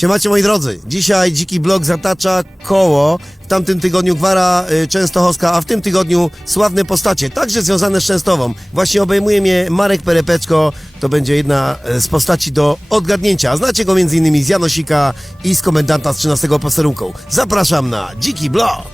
Siemacie moi drodzy, dzisiaj Dziki Blok zatacza koło. W tamtym tygodniu Gwara y, Częstochowska, a w tym tygodniu sławne postacie, także związane z Częstową. Właśnie obejmuje mnie Marek Perepeczko, to będzie jedna y, z postaci do odgadnięcia. Znacie go m.in. z Janosika i z komendanta z 13 posterunką. Zapraszam na Dziki Blok.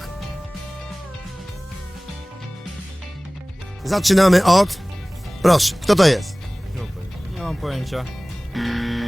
Zaczynamy od... Proszę, kto to jest? Nie mam pojęcia.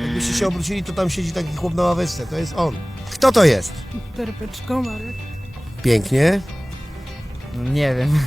Jakbyście się obrócili, to tam siedzi taki chłop na ławeczce, to jest on. Kto to jest? Perpeczko, Marek. Pięknie. Nie wiem.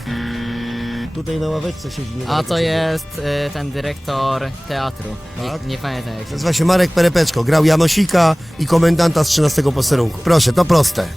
Tutaj na ławeczce siedzi. A to jest y, ten dyrektor teatru. Tak? Nie, nie pamiętam jak się Nazywa się Marek Perepeczko. Grał Janosika i komendanta z 13 posterunku. Proszę, to proste.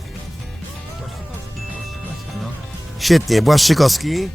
Świetnie, Błaszczykowski.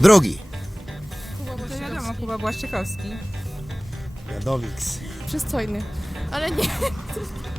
Drugi. To wiadomo, Kuba Błaszczykowski. Przystojny. Ale nie,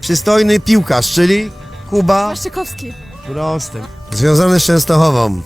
Przystojny piłkarz, czyli Kuba. Błaszczykowski. Prosty. Związany z Częstochową.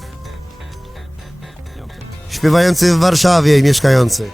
Śpiewający w Warszawie i mieszkający.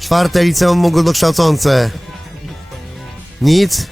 Czwarte liceum ogólnokształcące. Nic.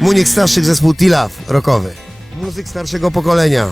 Muniek starszych zespół Tilaf, rokowy. Muzyk starszego pokolenia.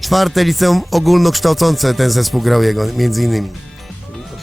Czwarte liceum ogólnokształcące ten zespół grał jego, między innymi.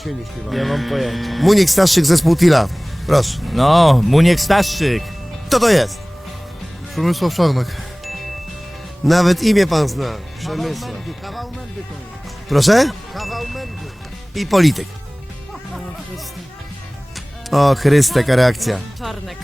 Nie mam pojęcia. Muniek starszych zespół Tilaf. Proszę. No, Muniek Staszczyk. Kto to jest? Przemysław Czarnek. Nawet imię pan zna. Przemysław. Proszę? I polityk. O, Chryste, jaka reakcja. Czarnek.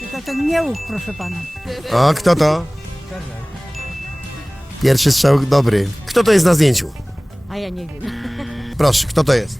Tylko ten nieuch, proszę pana. O, kto to? Pierwszy strzał dobry. Kto to jest na zdjęciu? A ja nie wiem. Proszę, kto to jest?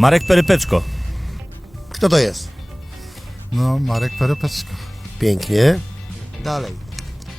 Marek Perypeczko. Kto to jest? No, Marek Perepeczko. Pięknie. Dalej.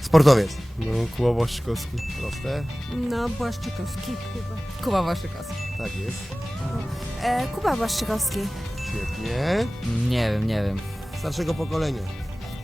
Sportowiec. No, Kuba Błaszczykowski. Proste. No, Błaszczykowski. Kuba Błaszczykowski. Tak jest. E, Kuba Błaszczykowski. Świetnie. Nie wiem, nie wiem. Starszego pokolenia.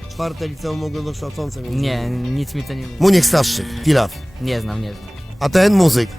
Czwarte liceum ogólnokształcące. Nie, nic mi to nie mówi. Muniek Starszych, Tilaf. Nie znam, nie znam. A ten muzyk.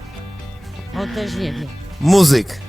O, też nie wiem. Muzyk.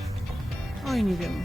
Oj, nie wiem.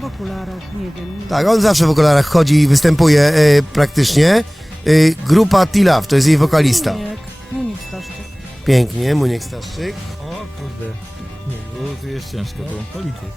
W okularach, nie wiem. Tak, on zawsze w okularach chodzi i występuje e, praktycznie. E, grupa Tilaf, to jest jej wokalista. Muniek, Muniek Staszczyk. Pięknie, Muniek Starszczyk. O kurde. Nie, tu, tu jest ciężko, tu polityk.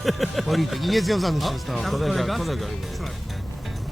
Polityk i niezwiązany z Częstochową. Kolega, kolega.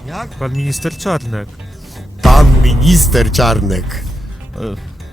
Jak? Pan minister Czarnek. Pan minister Czarnek.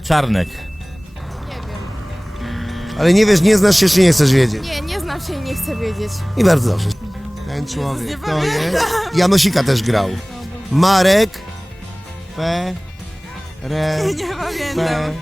Czarnek. Nie wiem. Ale nie wiesz, nie znasz się, czy nie chcesz wiedzieć. Nie, nie znam się i nie chcę wiedzieć. I bardzo dobrze. Ten człowiek, to jest... Janosika też grał. Marek P. R. Nie pamiętam. P.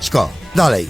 Szko. Dalej.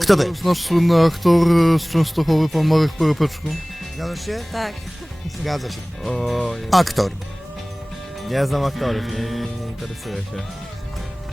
Kto to jest? jest nasz słynny aktor z Częstochowy, pan Marek Perepeczko. Zgadzasz się? Tak. Zgadza się. O, Aktor. nie znam aktorów, nie, nie, nie interesuję się.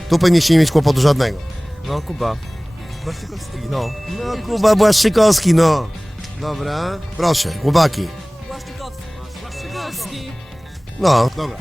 Tu powinniście nie mieć kłopotu żadnego. No, Kuba. Błaszczykowski, no. No, Kuba Błaszczykowski, no. Dobra. Proszę, chłopaki. Błaszczykowski. Błaszczykowski. No, dobra.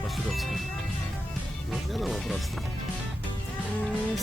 Błaszczykowski. No, wiadomo, prosto.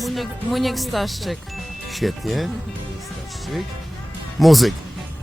Muniek, Muniek Staszczyk. Świetnie. Starszczyk. Muzyk.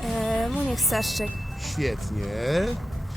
E, Muniek Staszczyk. Świetnie.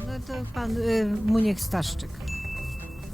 No to pan y, Muniek Staszczyk.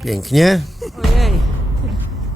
Pięknie. Ojej.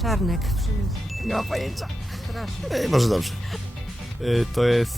Czarnek. Nie ma pojęcia. Ej, może dobrze. Y, to jest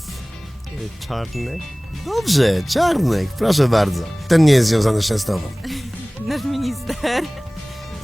y, Czarnek. Dobrze, Czarnek, proszę bardzo. Ten nie jest związany z Częstową. Nasz minister,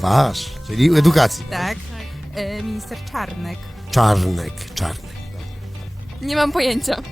Wasz, czyli edukacji. tak. E, minister Czarnek. Czarnek, Czarnek. Nie mam pojęcia.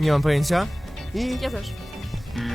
Nie mam pojęcia. I, Ja też.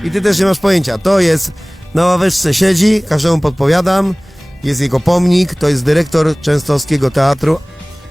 I ty też nie masz pojęcia. To jest, na ławeczce siedzi, każdemu podpowiadam. Jest jego pomnik, to jest dyrektor Częstochowskiego Teatru.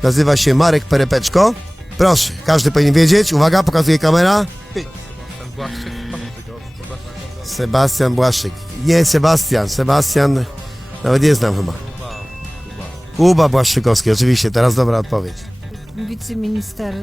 Nazywa się Marek Perepeczko. Proszę, każdy powinien wiedzieć. Uwaga, pokazuje kamera. Sebastian Błaszczyk. Nie Sebastian, Sebastian nawet nie znam chyba. Kuba Błaszczykowski, oczywiście, teraz dobra odpowiedź. Wiceminister,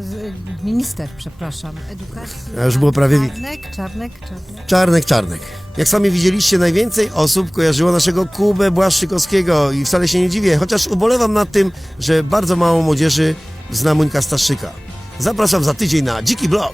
minister, przepraszam, edukacji. A już było prawie. Czarnek, Czarnek, Czarnek. Czarnek, Czarnek. Jak sami widzieliście, najwięcej osób kojarzyło naszego Kubę Błaszczykowskiego i wcale się nie dziwię, chociaż ubolewam nad tym, że bardzo mało młodzieży zna Muńka Staszyka. Zapraszam za tydzień na Dziki Blog.